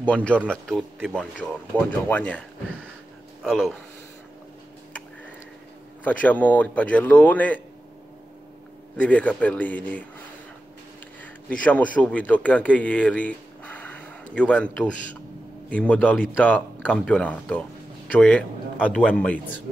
Buongiorno a tutti, buongiorno, buongiorno Guagnè. Allora, facciamo il pagellone di via Capellini. Diciamo subito che anche ieri Juventus in modalità campionato, cioè a due e mezzo.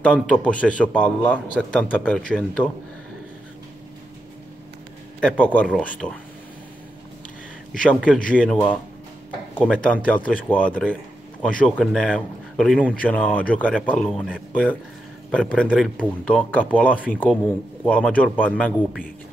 Tanto possesso palla, 70%, e poco arrosto. Diciamo che il Genoa come tante altre squadre, quando rinunciano a giocare a pallone per, per prendere il punto, capo alla fine comunque la maggior parte manco picchi.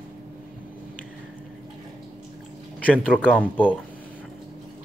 Centrocampo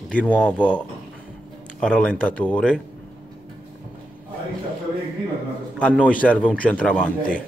di nuovo a rallentatore. A noi serve un centravanti.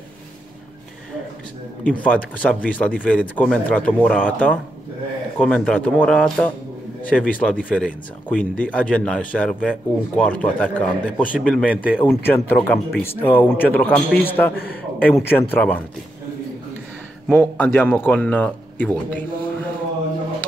Infatti si è vista la differenza come è entrato Morata, come è entrato Morata si è vista la differenza. Quindi a gennaio serve un quarto attaccante, possibilmente un centrocampista, uh, un centrocampista e un centravanti. Mo andiamo con uh, i voti.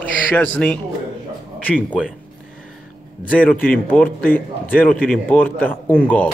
Scesni 5, 0 tiri in porti, 0 tiri in porta, un gol.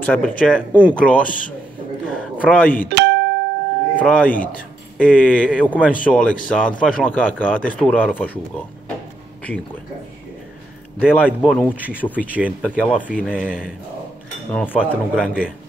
Sempre c'è un cross, Fraid, Fraid e, e come so Alexandro, faccio una cacata e sto raro faccio un gol. 5 Daylight Bonucci sufficiente perché alla fine non ho fatto un granché.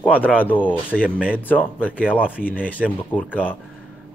Quadrato 6 e mezzo perché alla fine sembra curca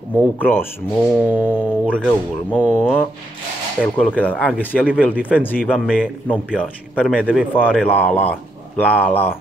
mo cross mo regaur mo eh, è quello che dà. Anche se a livello difensivo a me non piace. Per me deve fare la la la la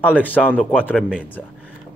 Alessandro 4 e mezza.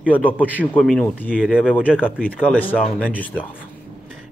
Io dopo 5 minuti ieri avevo già capito che Alessandro non ci stava.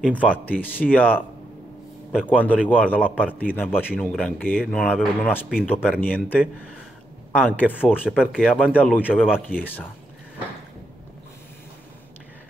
Infatti sia per quanto riguarda la partita in bacino un granché, non, aveva, non ha spinto per niente, anche forse perché avanti a lui c'aveva Chiesa.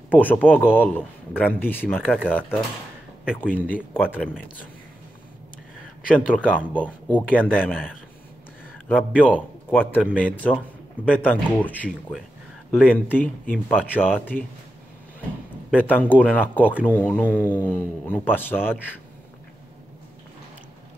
Poso po' gol, grandissima cacata e quindi 4 e mezzo. Centrocampo, Weekend Emer, Rabbiò 4 e mezzo, Betancourt 5, lenti, impacciati, Betancourt in accocco in un passaggio,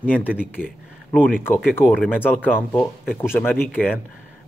niente di che. L'unico che corre in mezzo al campo è Kusamari Ken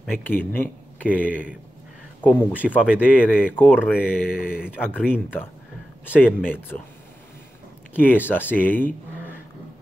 McKinney che comunque si fa vedere, corre a grinta, 6 e mezzo. Chiesa 6,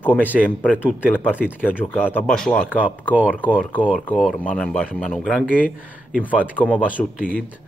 come sempre tutte le partite che ha giocato, Bashla Cup, Cor, Cor, Cor, Cor, ma non, ma non granché, infatti come va su TID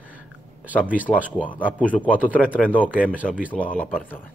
si è visto la squadra, ha posto 4-3-3 che si è visto la, la partita.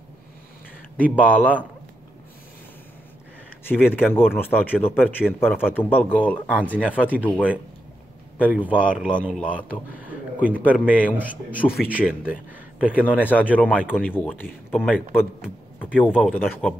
Di Bala si vede che ancora non sta al 100% però ha fatto un bel gol anzi ne ha fatti due per il VAR l'ha annullato. Quindi per me è un sufficiente perché non esagero mai con i voti. Per me più voto da qua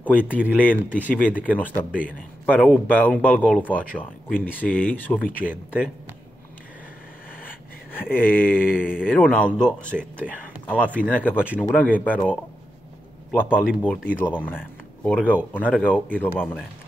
quei tiri lenti si vede che non sta bene. Però un bel, gol lo faccio. Quindi sì, sufficiente. E Ronaldo 7 alla fine non è che faccio un grande però la palla in bordo idla va Onergau i Rovamne.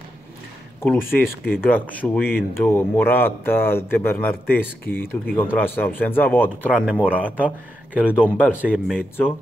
Kuluseschi, Graxuindo, Morata, De Bernardeschi, tutti i contrasti senza voto, tranne Morata, che gli do un bel 6,5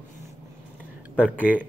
perché,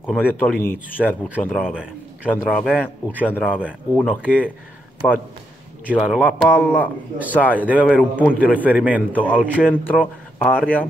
come ho detto all'inizio, serve un centrave. Centrave, un centrave. Uno che fa girare la palla, sai, deve avere un punto di riferimento al centro, aria,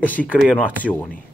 e si creano azioni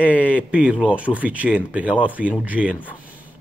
e Pirlo sufficiente perché alla fine un gen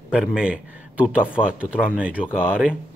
per me tutto ha fatto tranne giocare.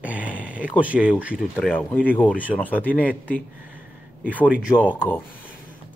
E così è uscito il 3-1 i rigori sono stati netti. I fuorigioco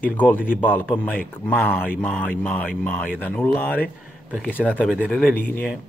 il gol di Dybala per me mai mai mai mai da annullare perché se andate a vedere le linee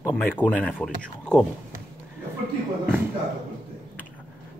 per me non è fuorigioco. Comunque.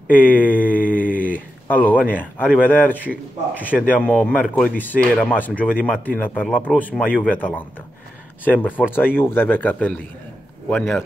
E allora, niente, arrivederci, ci scendiamo mercoledì sera, massimo giovedì mattina per la prossima Juve-Atalanta. Sempre forza Juve, dai capellini. Guagna,